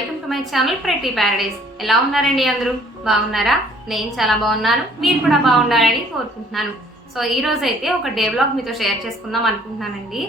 Welcome to my channel Prathi paradise. ఎలా ఉన్నారండి అందరూ? బాగున్నారా? నేను చాలా బాగున్నాను. మీరు కూడా బాగుండాలని కోరుకుంటున్నాను. సో ఈ రోజు అయితే ఒక డే బ్లాగ్ మీతో షేర్ చేసుకుందాం అనుకుంటున్నానండి.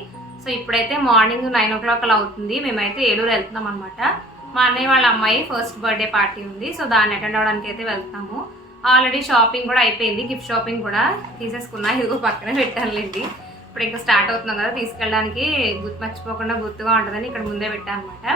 సో ఇప్పుడైతే మార్నింగ్ నైన్ ఓ క్లాక్ అలా అవుతుంది. మేమైతే ఏలూరు వెళ్తున్నాం అనమాట మా అన్నయ్య వాళ్ళ అమ్మాయి ఫస్ట్ బర్త్డే పార్టీ ఉంది. సో దాన్ని అటెండ్ అవ్వడానికి అయితే వెళ్తాము ఆల్రెడీ షాపింగ్ కూడా అయిపోయింది. గిఫ్ట్ షాపింగ్ కూడా తీసేసుకున్నా. ఇదిగో పక్కనే పెట్టానులేండి. ఇప్పుడు ఇంకా స్టార్ట్ అవుతున్నాం కదా తీసుకెళ్ళడానికి. గుర్తు మర్చిపోకుండా గుర్తుగా ఉంటుందని ఇక్కడ ముందే పెట్టాను అనమాట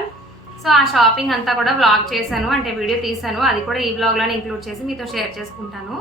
సో ఆ షాపింగ్ అంతా కూడా వ్లాగ్ చేశాను అంటే వీడియో తీశాను. అది కూడా ఈ వ్లాగ్లోనే ఇంక్లూడ్ చేసి మీతో షేర్ చేసుకుంటాను.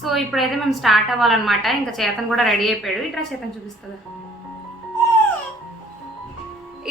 సో ఇప్పుడైతే మేము స్టార్ట్ అవ్వాలన్నమాట. ఇంకా చేతన్ కూడా రెడీ అయిపోయాడు. ఇట్లా చేతన్ చూపిస్తుందా?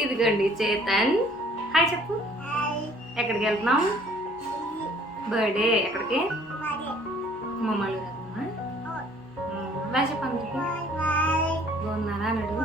ఇదిగోండి చేతన్. హాయ్ చెప్పు. ఎక్కడికి వెళ్తున్నాం బర్త్డే ఎక్కడికి? మమ్మల్ని వెళ్తున్నా బాయ్ చెప్పు అందరికి బాగున్నారా అన్నాడు?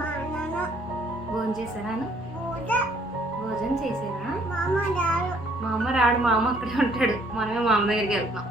భోజనం చేశారా? భోజనం చేసారా మా అమ్మ రాడు మా అమ్మ అక్కడే ఉంటాడు. మనమే మా అమ్మ దగ్గరికి వెళ్తున్నాం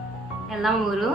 వెళ్దాం ఊరు.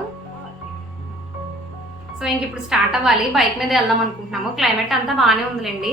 సో ఇంక ఇప్పుడు స్టార్ట్ అవ్వాలి. బైక్ మీద వెళ్దాం అనుకుంటున్నాము. క్లైమేట్ అంతా బాగానే ఉందిలేండి.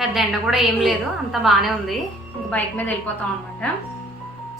పెద్ద ఎండ కూడా ఏం లేదు. అంతా బాగానే ఉంది. ఇంక బైక్ మీద వెళ్ళిపోతాం అనమాట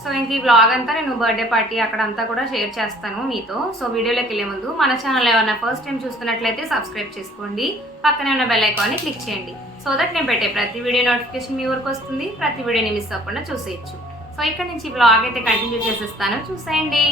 సో ఇంక ఈ వ్లాగ్ అంతా నేను బర్త్డే పార్టీ అక్కడ అంతా కూడా షేర్ చేస్తాను మీతో. సో వీడియోలోకి వెళ్ళే ముందు మన ఛానల్ ఏమైనా ఫస్ట్ టైం చూస్తున్నట్లయితే సబ్స్క్రైబ్ చేసుకోండి. పక్కనే ఉన్న బెల్ ఐకాన్ని క్లిక్ చేయండి. సో దట్ నేను పెట్టే ప్రతి వీడియో నోటిఫికేషన్ మీ వరకు వస్తుంది. ప్రతి వీడియోని మిస్ అవ్వకుండా చూసేయచ్చు. సో ఇక్కడ నుంచి వ్లాగ్ అయితే కంటిన్యూ చేసేస్తాను. చూసేయండి.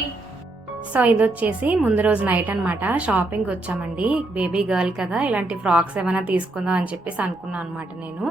సో ఇది వచ్చేసి ముందు రోజు నైట్ అనమాట షాపింగ్కి వచ్చామండి. బేబీ గర్ల్ కదా ఇలాంటి ఫ్రాక్స్ ఏమైనా తీసుకుందాం అని చెప్పేసి అనుకున్నాను అనమాట నేను.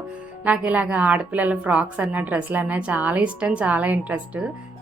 నాకు ఇలాగ ఆడపిల్లల ఫ్రాక్స్ అన్న డ్రెస్సులు అన్న చాలా ఇష్టం చాలా ఇంట్రెస్ట్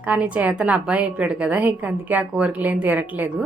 కానీ చేతన అబ్బాయి అయిపోయాడు కదా ఇంక అందుకే ఆ కోరికలు ఏం తీరట్లేదు.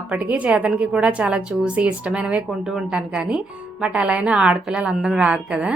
అప్పటికీ చేతనికి కూడా చాలా చూసి ఇష్టమైనవే కొంటూ ఉంటాను కానీ బట్ అలా అయినా ఆడపిల్లలు అందరూ రాదు కదా.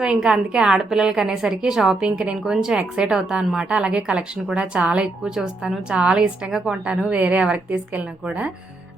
సో ఇంకా అందుకే ఆడపిల్లలకి అనేసరికి షాపింగ్కి నేను కొంచెం ఎక్సైట్ అవుతాను అనమాట అలాగే కలెక్షన్ కూడా చాలా ఎక్కువ చూస్తాను. చాలా ఇష్టంగా కొంటాను వేరే ఎవరికి తీసుకెళ్ళినా కూడా.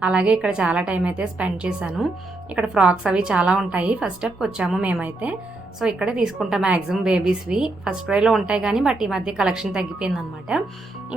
అలాగే ఇక్కడ చాలా టైం అయితే స్పెండ్ చేశాను. ఇక్కడ ఫ్రాక్స్ అవి చాలా ఉంటాయి. ఫస్ట్ స్టెప్కి వచ్చాము మేమైతే. సో ఇక్కడే తీసుకుంటాం మ్యాక్సిమం బేబీస్వి. ఫస్ట్ ప్రైలో ఉంటాయి కానీ బట్ ఈ మధ్య కలెక్షన్ తగ్గిపోయింది అనమాట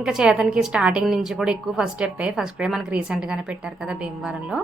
ఇంకా చేతనికి స్టార్టింగ్ నుంచి కూడా ఎక్కువ ఫస్ట్ స్టెప్పే. ఫస్ట్ ప్రే మనకి రీసెంట్గానే పెట్టారు కదా భీమవరంలో.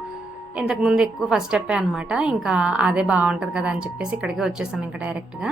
ఇంతకుముందు ఎక్కువ ఫస్ట్ స్టెప్పే అనమాట ఇంకా అదే బాగుంటుంది కదా అని చెప్పేసి ఇక్కడికి వచ్చేసాం ఇంకా డైరెక్ట్గా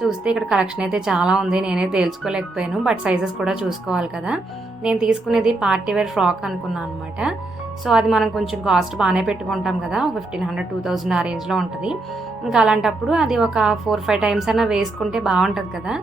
చూస్తే ఇక్కడ కలెక్షన్ అయితే చాలా ఉంది నేనే తేల్చుకోలేకపోయాను బట్ సైజెస్ కూడా చూసుకోవాలి కదా. నేను తీసుకునేది పార్టీ వేర్ ఫ్రాక్ అనుకున్నాను అనమాట సో అది మనం కొంచెం కాస్ట్ బాగానే పెట్టుకుంటాం కదా ఫిఫ్టీన్ హండ్రెడ్ టూ థౌజండ్ ఆ రేంజ్లో ఉంటుంది. ఇంకా అలాంటప్పుడు అది ఒక ఫోర్ ఫైవ్ టైమ్స్ అయినా వేసుకుంటే బాగుంటుంది కదా.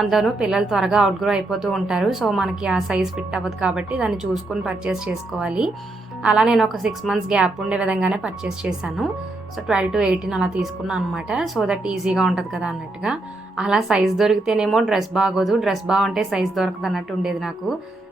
అందరూ పిల్లలు త్వరగా అవుట్గ్రో అయిపోతూ ఉంటారు. సో మనకి ఆ సైజ్ ఫిట్ అవ్వదు కాబట్టి దాన్ని చూసుకొని పర్చేస్ చేసుకోవాలి. అలా నేను ఒక సిక్స్ మంత్స్ గ్యాప్ ఉండే విధంగానే పర్చేస్ చేశాను. సో ట్వెల్వ్ టు ఎయిటీన్ అలా తీసుకున్నాను అనమాట సో దట్ ఈజీగా ఉంటుంది కదా అన్నట్టుగా. అలా సైజ్ దొరికితేనేమో డ్రెస్ బాగోదు. డ్రెస్ బాగుంటే సైజ్ దొరకదు అన్నట్టు ఉండేది నాకు.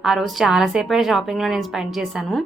ఆ రోజు చాలాసేపే షాపింగ్లో నేను స్పెండ్ చేశాను.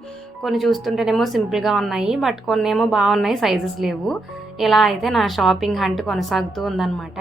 కొన్ని చూస్తుంటేనేమో సింపుల్గా ఉన్నాయి బట్ కొన్ని ఏమో బాగున్నాయి సైజెస్ లేవు. ఇలా అయితే నా షాపింగ్ హంట్ కొనసాగుతూ ఉందన్నమాట.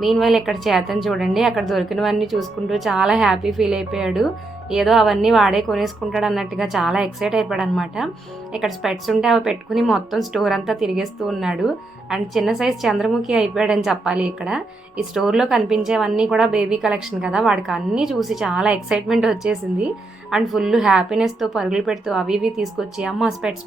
మీన్ వైల్ ఇక్కడ చేతను చూడండి. అక్కడ దొరికినవన్నీ చూసుకుంటూ చాలా హ్యాపీ ఫీల్ అయిపోయాడు. ఏదో అవన్నీ వాడే కొనేసుకుంటాడు అన్నట్టుగా చాలా ఎక్సైట్ అయిపోయాడు అనమాట ఇక్కడ స్పెట్స్ ఉంటే అవి పెట్టుకుని మొత్తం స్టోర్ అంతా తిరిగేస్తూ ఉన్నాడు. అండ్ చిన్న సైజ్ చంద్రముఖి అయిపోయాడని చెప్పాలి ఇక్కడ. ఈ స్టోర్లో కనిపించేవన్నీ కూడా బేబీ కలెక్షన్ కదా వాడికి అన్నీ చూసి చాలా ఎక్సైట్మెంట్ వచ్చేసింది. అండ్ ఫుల్ హ్యాపీనెస్తో పరుగులు పెడుతూ అవి ఇవి తీసుకొచ్చి అమ్మ స్పెట్స్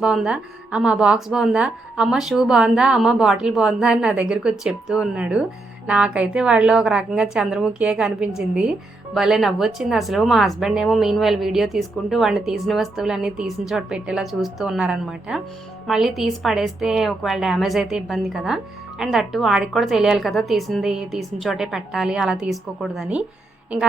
బాగుందా? అమ్మ బాక్స్ బాగుందా? అమ్మ షూ బాగుందా? అమ్మ బాటిల్ బాగుందా? అని నా దగ్గరికి వచ్చి చెప్తూ ఉన్నాడు. నాకైతే వాళ్ళు ఒక రకంగా చంద్రముఖియే కనిపించింది. భలే నవ్వొచ్చింది. అసలు మా హస్బెండ్ ఏమో మీన్ వాళ్ళు వీడియో తీసుకుంటూ వాడిని తీసిన వస్తువులన్నీ తీసిన చోట పెట్టేలా చూస్తూ ఉన్నారనమాట మళ్ళీ తీసి పడేస్తే ఒకవేళ డ్యామేజ్ అయితే ఇబ్బంది కదా. అండ్ దట్టు వాడికి కూడా తెలియాలి కదా తీసింది తీసిన చోటే పెట్టాలి అలా తీసుకోకూడదని. ఇంకా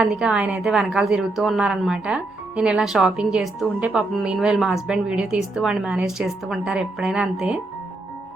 అందుకే ఆయన అయితే వెనకాల తిరుగుతూ ఉన్నారనమాట నేను ఇలా షాపింగ్ చేస్తూ ఉంటే పాపం మీన్ మా హస్బెండ్ వీడియో తీస్తూ వాడిని మేనేజ్ చేస్తూ ఉంటారు ఎప్పుడైనా అంతే.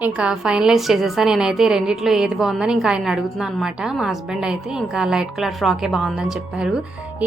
ఇంకా ఫైనలైజ్ చేసేసా. నేనైతే ఈ రెండిట్లో ఏది బాగుందని ఇంకా ఆయన అడుగుతున్నాను అనమాట మా హస్బెండ్ అయితే ఇంకా లైట్ కలర్ ఫ్రాకే బాగుందని చెప్పారు.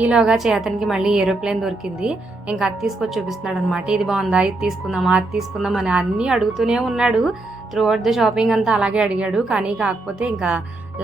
ఈలోగా చేతనికి మళ్ళీ ఏరోప్లేన్ దొరికింది. ఇంకా అది తీసుకొచ్చి చూపిస్తున్నాడు అనమాట ఇది బాగుందా? ఇది తీసుకుందామా? అది తీసుకుందాం అని అన్నీ అడుగుతూనే ఉన్నాడు. త్రూ అవుట్ ద షాపింగ్ అంతా అలాగే అడిగాడు. కానీ కాకపోతే ఇంకా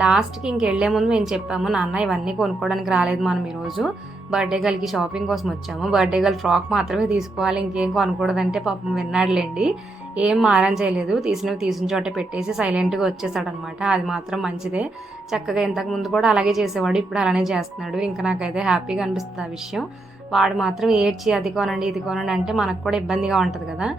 లాస్ట్కి ఇంక వెళ్ళే ముందు మేము చెప్పాము నాన్న ఇవన్నీ కొనుక్కోవడానికి రాలేదు మనం ఈరోజు. బర్త్డే గర్ల్కి షాపింగ్ కోసం వచ్చాము. బర్త్డే గర్ల్ ఫ్రాక్ మాత్రమే తీసుకోవాలి. ఇంకేం కొనకూడదంటే పాపం విన్నాడులేండి. ఏం మారం చేయలేదు. తీసినవి తీసిన చోట పెట్టేసి సైలెంట్గా వచ్చేసాడు అనమాట అది మాత్రం మంచిదే. చక్కగా ఇంతకు ముందు కూడా అలాగే చేసేవాడు. ఇప్పుడు అలానే చేస్తున్నాడు. ఇంకా నాకైతే హ్యాపీగా అనిపిస్తుంది ఆ విషయం. వాడు మాత్రం ఏడ్చి అది కొనండి ఇది కొనండి అంటే మనకు కూడా ఇబ్బందిగా ఉంటుంది కదా.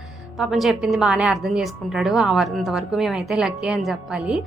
పాపం చెప్పింది బాగానే అర్థం చేసుకుంటాడు. ఆ అంతవరకు మేమైతే లక్కీ అని చెప్పాలి.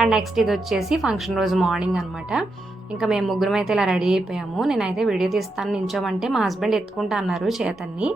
అండ్ నెక్స్ట్ ఇది వచ్చేసి ఫంక్షన్ రోజు మార్నింగ్ అనమాట ఇంకా మేము ముగ్గురం అయితే ఇలా రెడీ అయిపోయాము. నేనైతే వీడియో తీస్తాను నించోమంటే మా హస్బెండ్ ఎత్తుకుంటా అన్నారు చేతన్ని.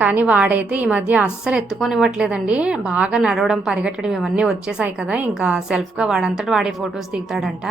కానీ వాడైతే ఈ మధ్య అస్సలు ఎత్తుకొనివ్వట్లేదండి. బాగా నడవడం పరిగెట్టడం ఇవన్నీ వచ్చేసాయి కదా. ఇంకా సెల్ఫ్గా వాడంతటి వాడే ఫొటోస్ దిగుతాడంట.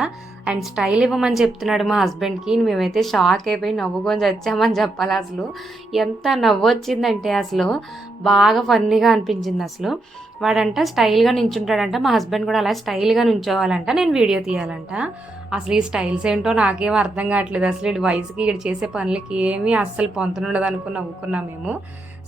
అండ్ స్టైల్ ఇవ్వమని చెప్తున్నాడు మా హస్బెండ్కి. మేమైతే షాక్ అయిపోయి నవ్వుకొని వచ్చామని చెప్పాలి అసలు. ఎంత నవ్వు వచ్చిందంటే అసలు. బాగా ఫన్నీగా అనిపించింది అసలు. వాడంట స్టైల్గా నించుంటాడంట మా హస్బెండ్ కూడా అలా స్టైల్గా నుంచోవాలంట నేను వీడియో తీయాలంట. అసలు ఈ స్టైల్స్ ఏంటో నాకేం అర్థం కావట్లేదు. అసలు ఈ వయసుకి ఇక్కడ చేసే పనులకి ఏమీ అస్సలు పొంతనుండదు అనుకుని నవ్వుకున్నాం మేము.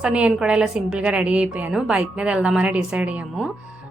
సో నేను కూడా ఇలా సింపుల్గా రెడీ అయిపోయాను. బైక్ మీద వెళ్దామని డిసైడ్ అయ్యాము.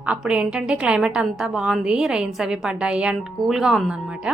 అప్పుడు ఏంటంటే క్లైమేట్ అంతా బాగుంది. రైన్స్ అవి పడ్డాయి అండ్ కూల్గా ఉందన్నమాట.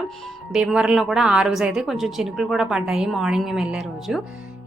భీమవరంలో కూడా ఆ రోజు అయితే కొంచెం చినుకులు కూడా పడ్డాయి. మార్నింగ్ మేము వెళ్ళే రోజు.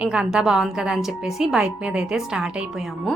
ఇంకా అంతా బాగుంది కదా అని చెప్పేసి బైక్ మీద అయితే స్టార్ట్ అయిపోయాము.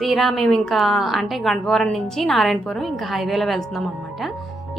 తీరా మేము ఇంకా అంటే గంటవరం నుంచి నారాయణపురం ఇంకా హైవేలో వెళ్తున్నాం అనమాట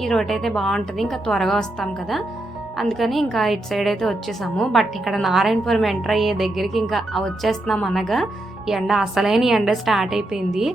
ఈ రోడ్ అయితే బాగుంటుంది ఇంకా త్వరగా వస్తాం కదా. అందుకని ఇంకా ఇటు సైడ్ అయితే వచ్చేసాము. బట్ ఇక్కడ నారాయణపురం ఎంటర్ అయ్యే దగ్గరికి ఇంకా వచ్చేస్తున్నాం అనగా ఎండ అసలైన ఎండ స్టార్ట్ అయిపోయింది.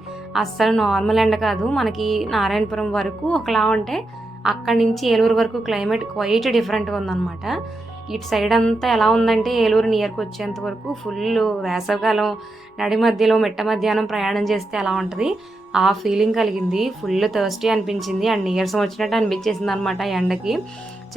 అస్సలు నార్మల్ ఎండ కాదు మనకి నారాయణపురం వరకు ఒకలా ఉంటే అక్కడి నుంచి ఏలూరు వరకు క్లైమేట్ క్వైట్ డిఫరెంట్గా ఉందన్నమాట. ఇటు సైడ్ అంతా ఎలా ఉందంటే ఏలూరు నియర్కి వచ్చేంత వరకు ఫుల్ వేసవకాలం నడి మధ్యలో మిట్ట మధ్యాహ్నం ప్రయాణం చేస్తే ఎలా ఉంటుంది? ఆ ఫీలింగ్ కలిగింది. ఫుల్ థర్స్టీ అనిపించింది. అండ్ నీరసం వచ్చినట్టు అనిపించేసింది అనమాట ఎండకి.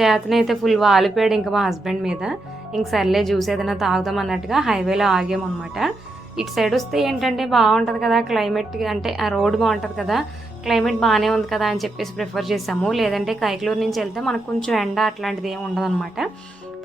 చేతనైతే ఫుల్ వాలిపోయాడు ఇంకా మా హస్బెండ్ మీద. ఇంక సర్లే జ్యూస్ ఏదైనా తాగుదాం అన్నట్టుగా హైవేలో ఆగామన్నమాట ఇటు సైడ్ వస్తే ఏంటంటే బాగుంటుంది కదా క్లైమేట్ అంటే ఆ రోడ్ బాగుంటుంది కదా క్లైమేట్ బాగానే ఉంది కదా అని చెప్పేసి ప్రిఫర్ చేసాము లేదంటే కైకలూరు నుంచి వెళ్తే మనకు కొంచెం ఎండ అట్లాంటిది ఏమి ఉండదు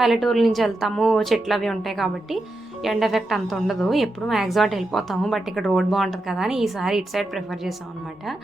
పల్లెటూరు నుంచి వెళ్తాము చెట్లు అవి ఉంటాయి కాబట్టి ఎండ్ ఎఫెక్ట్ అంత ఉండదు. ఎప్పుడు మ్యాక్సిమం వెళ్ళిపోతాము బట్ ఇక్కడ రోడ్ బాగుంటుంది కదా అని ఈసారి ఇటు సైడ్ ప్రిఫర్ చేసాం అనమాట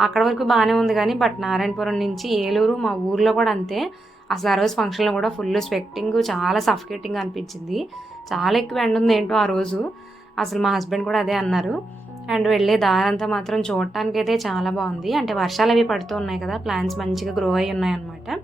అక్కడ వరకు బాగానే ఉంది కానీ బట్ నారాయణపురం నుంచి ఏలూరు మా ఊర్లో కూడా అంతే. అసలు ఆ రోజు ఫంక్షన్లో కూడా ఫుల్ స్పెక్టింగ్ చాలా సఫికేటింగ్ అనిపించింది. చాలా ఎక్కువ ఎండ ఉంది ఏంటో ఆ రోజు. అసలు మా హస్బెండ్ కూడా అదే అన్నారు. అండ్ వెళ్ళే దారంతా మాత్రం చూడటానికి అయితే చాలా బాగుంది. అంటే వర్షాలు అవి పడుతూ ఉన్నాయి కదా ప్లాంట్స్ మంచిగా గ్రో అయి ఉన్నాయి అనమాట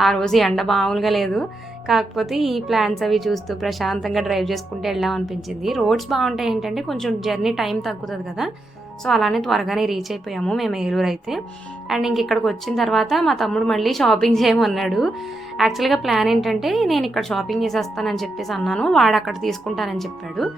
ఆ రోజు ఎండ మామూలుగా లేదు. కాకపోతే ఈ ప్లాన్స్ అవి చూస్తూ ప్రశాంతంగా డ్రైవ్ చేసుకుంటూ వెళ్ళాం అనిపించింది. రోడ్స్ బాగుంటాయి ఏంటంటే కొంచెం జర్నీ టైం తగ్గుతుంది కదా. సో అలానే త్వరగానే రీచ్ అయిపోయాము మేము ఏలూరు అయితే. అండ్ ఇంక ఇక్కడికి వచ్చిన తర్వాత మా తమ్ముడు మళ్ళీ షాపింగ్ చేయమన్నాడు. యాక్చువల్గా ప్లాన్ ఏంటంటే నేను ఇక్కడ షాపింగ్ చేసేస్తానని చెప్పేసి అన్నాను. వాడు అక్కడ తీసుకుంటానని చెప్పాడు.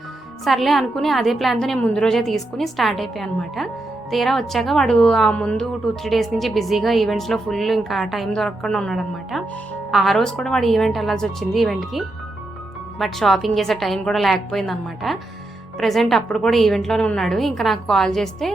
సర్లే అనుకుని అదే ప్లాన్తో నేను ముందు రోజే తీసుకుని స్టార్ట్ అయిపోయాను అనమాట తీరా వచ్చాక వాడు ఆ ముందు టూ త్రీ డేస్ నుంచి బిజీగా ఈవెంట్స్లో ఫుల్ ఇంకా టైం దొరకకుండా ఉన్నాడనమాట. ఆ రోజు కూడా వాడు ఈవెంట్ వెళ్ళాల్సి వచ్చింది ఈవెంట్కి. బట్ షాపింగ్ చేసే టైం కూడా లేకపోయింది అనమాట ప్రజెంట్ అప్పుడు కూడా ఈవెంట్లోనే ఉన్నాడు. ఇంకా నాకు కాల్ చేస్తే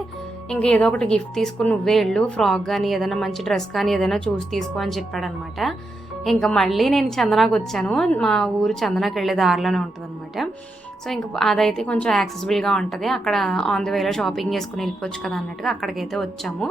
ఇంకా ఏదో ఒకటి గిఫ్ట్ తీసుకుని నువ్వే వెళ్ళు ఫ్రాక్ కానీ ఏదైనా మంచి డ్రెస్ కానీ ఏదైనా చూసి తీసుకో అని చెప్పాడనమాట. ఇంకా మళ్ళీ నేను చందనాకు వచ్చాను. మా ఊరు చందనాకి వెళ్ళే దారిలోనే ఉంటుంది అనమాట సో ఇంకా అదైతే కొంచెం యాక్సెసిబుల్గా ఉంటుంది. అక్కడ ఆన్ ది వేలో షాపింగ్ చేసుకుని వెళ్ళిపోవచ్చు కదా అన్నట్టుగా అక్కడికైతే వచ్చాము.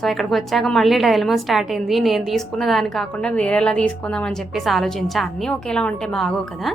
సో ఇక్కడికి వచ్చాక మళ్ళీ డైలమా స్టార్ట్ అయింది. నేను తీసుకున్న దాన్ని కాకుండా వేరేలా తీసుకుందాం అని చెప్పేసి ఆలోచించా. అన్నీ ఒకేలా ఉంటే బాగో కదా.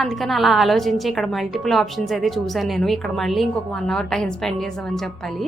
అందుకని అలా ఆలోచించి ఇక్కడ మల్టిపుల్ ఆప్షన్స్ అయితే చూశాను నేను. ఇక్కడ మళ్ళీ ఇంకొక వన్ అవర్ టైం స్పెండ్ చేసామని చెప్పాలి.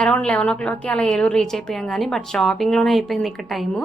అరౌండ్ లెవెన్ ఓ క్లాక్కి అలా ఏలూరు రీచ్ అయిపోయాం కానీ బట్ షాపింగ్లోనే అయిపోయింది ఇక్కడ టైము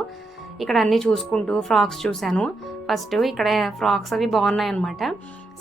ఇక్కడ అన్నీ చూసుకుంటూ ఫ్రాక్స్ చూశాను. ఫస్ట్ ఇక్కడ ఫ్రాక్స్ అవి బాగున్నాయి అనమాట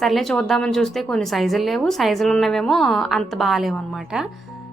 సర్లే చూద్దామని చూస్తే కొన్ని సైజులు లేవు. సైజులు ఉన్నవేమో అంత బాగాలేవు అనమాట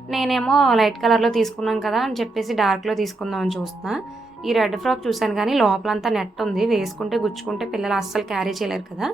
నేనేమో లైట్ కలర్లో తీసుకున్నాం కదా అని చెప్పేసి డార్క్లో తీసుకుందామని చూస్తున్నా. ఈ రెడ్ ఫ్రాక్ చూశాను కానీ లోపలంతా నెట్ ఉంది. వేసుకుంటే గుచ్చుకుంటే పిల్లలు అస్సలు క్యారీ చేయలేరు కదా.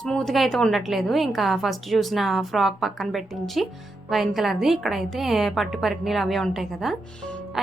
స్మూత్గా అయితే ఉండట్లేదు. ఇంకా ఫస్ట్ చూసిన ఫ్రాక్ పక్కన పెట్టించి వైన్ కలర్ది ఇక్కడైతే పట్టు పరికినీలు అవి ఉంటాయి కదా.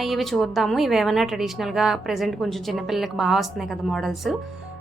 ఇవి చూద్దాము. ఇవి ఏమైనా ట్రెడిషనల్గా ప్రజెంట్ కొంచెం చిన్నపిల్లలకి బాగా వస్తున్నాయి కదా మోడల్స్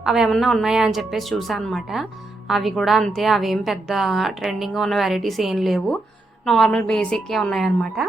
అవి ఏమన్నా ఉన్నాయా అని చెప్పేసి చూసాను అనమాట అవి కూడా అంతే అవి ఏం పెద్ద ట్రెండింగ్గా ఉన్న వెరైటీస్ ఏం లేవు. నార్మల్ బేసిక్కే ఉన్నాయన్నమాట.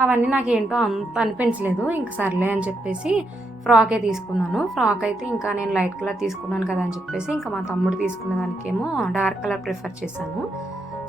అవన్నీ నాకు ఏంటో అంత అనిపించలేదు. ఇంక సర్లే అని చెప్పేసి ఫ్రాకే తీసుకున్నాను. ఫ్రాక్ అయితే ఇంకా నేను లైట్ కలర్ తీసుకున్నాను కదా అని చెప్పేసి ఇంకా మా తమ్ముడు తీసుకున్న దానికేమో డార్క్ కలర్ ప్రిఫర్ చేశాను.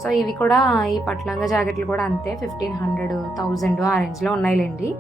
సో ఇవి కూడా ఈ పట్లంగా జాకెట్లు కూడా అంతే ఫిఫ్టీన్ హండ్రెడ్ థౌజండ్ ఆ రేంజ్లో ఉన్నాయిలేండి.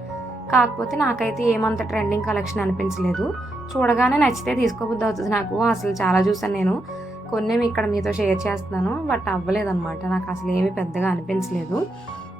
కాకపోతే నాకైతే ఏమంత ట్రెండింగ్ కలెక్షన్ అనిపించలేదు. చూడగానే నచ్చితే తీసుకోబుద్ధి అవుతుంది నాకు. అసలు చాలా చూసాను నేను. కొన్ని ఇక్కడ మీతో షేర్ చేస్తున్నాను బట్ అవ్వలేదన్నమాట. నాకు అసలు ఏమీ పెద్దగా అనిపించలేదు.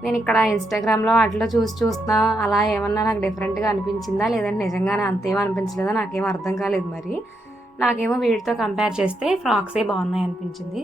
నేను ఇక్కడ ఇన్స్టాగ్రామ్లో వాటిలో చూసి చూస్తున్నా అలా ఏమన్నా నాకు డిఫరెంట్గా అనిపించిందా? లేదంటే నిజంగానే అంతేమో అనిపించలేదా? నాకేం అర్థం కాలేదు మరి. నాకేమో వీటితో కంపేర్ చేస్తే ఫ్రాక్సే బాగున్నాయి అనిపించింది.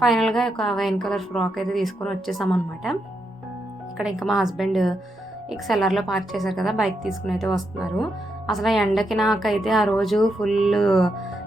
ఫైనల్గా ఒక వైన్ కలర్ ఫ్రాక్ అయితే తీసుకొని వచ్చేసాం అనమాట ఇక్కడ ఇంకా మా హస్బెండ్ ఇక సెల్లర్లో పార్క్ చేశారు కదా బైక్ తీసుకుని అయితే వస్తున్నారు. అసలు ఆ ఎండకి నాకైతే ఆ రోజు ఫుల్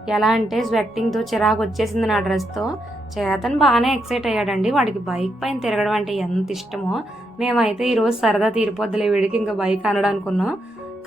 ఎలా అంటే స్వెట్టింగ్తో చిరాకు వచ్చేసింది నా డ్రెస్తో చేతన్ బాగానే ఎక్సైట్ అయ్యాడండి. వాడికి బైక్ పైన తిరగడం అంటే ఎంత ఇష్టమో మేమైతే ఈరోజు సరదా తీరిపోద్దులే వీడికి ఇంకా బైక్ అనడానుకున్నాం.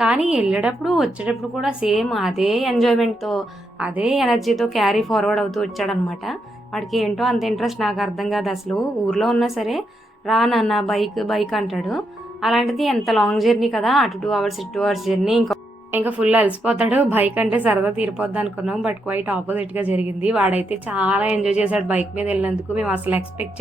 కానీ వెళ్ళేటప్పుడు వచ్చేటప్పుడు కూడా సేమ్ అదే ఎంజాయ్మెంట్తో అదే ఎనర్జీతో క్యారీ ఫార్వర్డ్ అవుతూ వచ్చాడనమాట. వాడికి ఏంటో అంత ఇంట్రెస్ట్ నాకు అర్థం కాదు అసలు. ఊర్లో ఉన్నా సరే రా నాన్న బైక్ బైక్ అంటాడు. అలాంటిది ఎంత లాంగ్ జర్నీ కదా అటు two hours two hours journey ఇంకా ఇంకా ఫుల్ అలసిపోతాడు. బైక్ అంటే సరదా తీరిపోద్ది అనుకున్నాం బట్ క్వైట్ ఆపోజిట్గా జరిగింది. వాడైతే చాలా ఎంజాయ్ చేశాడు బైక్ మీద వెళ్ళినందుకు. మేము అసలు ఎక్స్పెక్ట్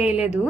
చేయలేదు.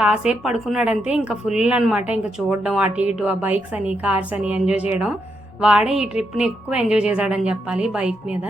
కాసేపు పడుకున్నాడంతే ఇంకా ఫుల్ అనమాట ఇంకా చూడడం అటు ఇటు ఆ బైక్స్ అని కార్స్ అని ఎంజాయ్ చేయడం. వాడే ఈ ట్రిప్ని ఎక్కువ ఎంజాయ్ చేశాడని చెప్పాలి బైక్ మీద.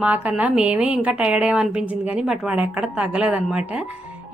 మాకన్నా మేమే ఇంకా టైర్డ్ ఏమనిపించింది కానీ బట్ వాడు ఎక్కడ తగ్గలేదనమాట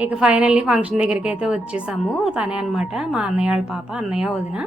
ఇక ఫైనల్లీ ఫంక్షన్ దగ్గరికి అయితే వచ్చేసాము తనే అనమాట మా అన్నయ్య వాళ్ళ పాప అన్నయ్య వదిన.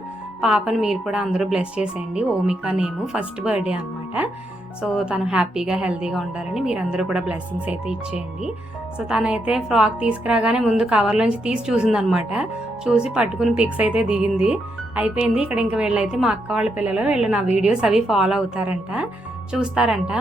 పాపని మీరు కూడా అందరూ బ్లెస్ చేసేయండి. ఓమిక నేము ఫస్ట్ బర్త్డే అనమాట సో తను హ్యాపీగా హెల్తీగా ఉండాలని మీరందరూ కూడా బ్లెస్సింగ్స్ అయితే ఇచ్చేయండి. సో తనైతే ఫ్రాక్ తీసుకురాగానే ముందు కవర్లోంచి తీసి చూసిందనమాట చూసి పట్టుకుని పిక్స్ అయితే దిగింది. అయిపోయింది. ఇక్కడ ఇంకా వీళ్ళైతే మా అక్క వాళ్ళ పిల్లలు వీళ్ళు నా వీడియోస్ అవి ఫాలో అవుతారంట. చూస్తారంట.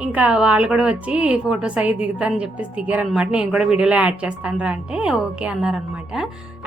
ఇంకా వాళ్ళు కూడా వచ్చి ఫొటోస్ అవి దిగుతారని చెప్పేసి దిగారనమాట నేను కూడా వీడియోలో యాడ్ చేస్తాను రా అంటే ఓకే అన్నారనమాట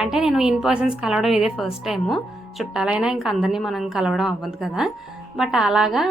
అంటే నేను ఇన్ పర్సన్స్ కలవడం ఇదే ఫస్ట్ టైము చుట్టాలైనా ఇంకా అందరినీ మనం కలవడం అవ్వదు కదా. బట్ అలాగా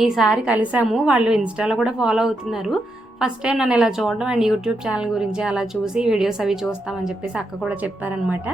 ఈసారి కలిసాము. వాళ్ళు ఇన్స్టాలో కూడా ఫాలో అవుతున్నారు. ఫస్ట్ టైం నన్ను ఇలా చూడడం అండ్ యూట్యూబ్ ఛానల్ గురించి అలా చూసి వీడియోస్ అవి చూస్తామని చెప్పేసి అక్క కూడా చెప్పారనమాట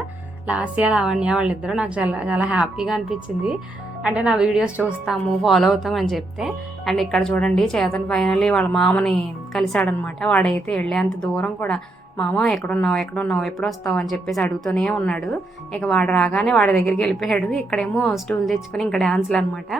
లాస్ట్ ఇయర్ లావణ్య వాళ్ళిద్దరూ నాకు చాలా చాలా హ్యాపీగా అనిపించింది. అంటే నా వీడియోస్ చూస్తాము ఫాలో అవుతాం అని చెప్తే. అండ్ ఇక్కడ చూడండి చేతన్ ఫైనల్లీ వాళ్ళ మామని కలిశాడనమాట వాడైతే వెళ్ళేంత దూరం కూడా మామ ఎక్కడున్నావు? ఎక్కడున్నావు? ఎప్పుడు వస్తావు అని చెప్పేసి అడుగుతూనే ఉన్నాడు. ఇక వాడు రాగానే వాడి దగ్గరికి వెళ్ళిపోయాడు. ఇక్కడేమో స్టూల్ తెచ్చుకొని ఇంకా డ్యాన్స్లు అనమాట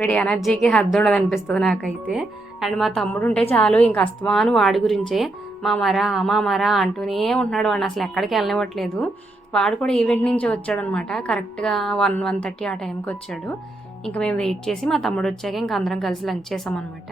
వీడి ఎనర్జీకి హద్దు ఉండదు అనిపిస్తుంది నాకైతే. అండ్ మా తమ్ముడు ఉంటే చాలు ఇంకా అస్తమాను వాడి గురించే. మా మరా మా మరా అంటూనే ఉంటున్నాడు వాడిని అసలు ఎక్కడికి వెళ్ళనివ్వట్లేదు. వాడు కూడా ఈవెంట్ నుంచి వచ్చాడనమాట కరెక్ట్గా వన్ వన్ థర్టీ ఆ టైంకి వచ్చాడు. ఇంకా మేము వెయిట్ చేసి మా తమ్ముడు వచ్చాక ఇంకా అందరం కలిసి లంచ్ చేసామన్నమాట.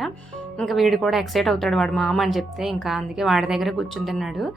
ఇంకా వీడు కూడా ఎక్సైట్ అవుతాడు వాడు మామ అని చెప్తే ఇంకా అందుకే వాడి దగ్గర కూర్చుని తిన్నాడు.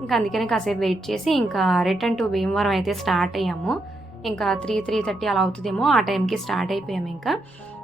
ఇంకా అందుకనే కాసేపు వెయిట్ చేసి ఇంకా రిటర్న్ టు భీమవరం అయితే స్టార్ట్ అయ్యాము. ఇంకా త్రీ త్రీ థర్టీ అలా అవుతుందేమో ఆ టైంకి స్టార్ట్ అయిపోయాము ఇంకా.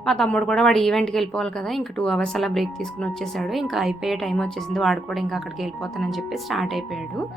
మా తమ్ముడు కూడా వాడు ఈవెంట్కి వెళ్ళిపోవాలి కదా ఇంకా టూ అవర్స్ అలా బ్రేక్ తీసుకుని వచ్చేసాడు. ఇంకా అయిపోయే టైం వచ్చేసింది వాడు కూడా ఇంకా అక్కడికి వెళ్ళిపోతానని చెప్పి స్టార్ట్ అయిపోయాడు.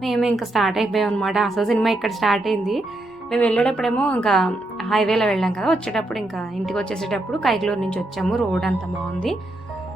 మేము ఇంకా స్టార్ట్ అయిపోయాం అనమాట అసలు సినిమా ఇక్కడ స్టార్ట్ అయింది. మేము వెళ్ళేటప్పుడేమో ఇంకా హైవేలో వెళ్ళాం కదా వచ్చేటప్పుడు ఇంకా ఇంటికి వచ్చేసేటప్పుడు కైకలూరు నుంచి వచ్చాము. రోడ్ అంత బాగుంది.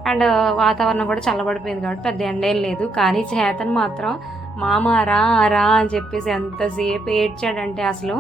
అండ్ వాతావరణం కూడా చల్లబడిపోయింది కాబట్టి పెద్ద ఎండ ఏం లేదు. కానీ చేతన్ మాత్రం మామ రా రా అని చెప్పేసి ఎంతసేపు ఏడ్చాడంటే అసలు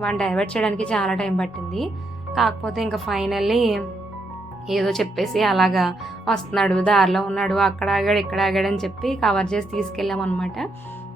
వాడిని డైవర్ట్ చేయడానికి చాలా టైం పట్టింది. కాకపోతే ఇంకా ఫైనల్లీ ఏదో చెప్పేసి అలాగా వస్తున్నాడు దారిలో ఉన్నాడు అక్కడ ఆగాడు ఇక్కడ ఆగాడు అని చెప్పి కవర్ చేసి తీసుకెళ్ళాం అనమాట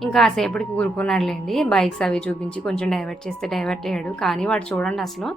ఇంకా కాసేపటికి ఊరుకున్నాడులేండి బైక్స్ అవి చూపించి కొంచెం డైవర్ట్ చేస్తే డైవర్ట్ అయ్యాడు. కానీ వాడు చూడండి అసలు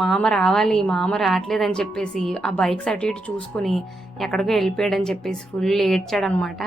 మామ రావాలి మామ రావట్లేదని చెప్పేసి ఆ బైక్స్ అటు ఇటు చూసుకుని ఎక్కడికో వెళ్ళిపోయాడని చెప్పేసి ఫుల్ ఏడ్చాడనమాట.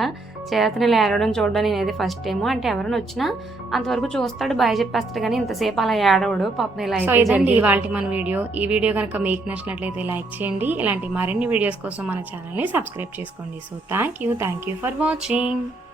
చేతని లేగడం చూడడం నేనైతే ఫస్ట్ టైం అంటే ఎవరైనా వచ్చినా అంతవరకు చూస్తాడు బాయ్ చెప్పేస్తాడు కానీ ఇంతసేపు అలా ఏడవడు. పాపం ఇలా ఇదండి. ఇవాళ మన వీడియో. ఈ వీడియో కనుక మీకు నచ్చినట్లయితే లైక్ చేయండి. ఇలాంటి మరిన్ని వీడియోస్ కోసం మన ఛానల్ని సబ్స్క్రైబ్ చేసుకోండి. So thank you thank you for watching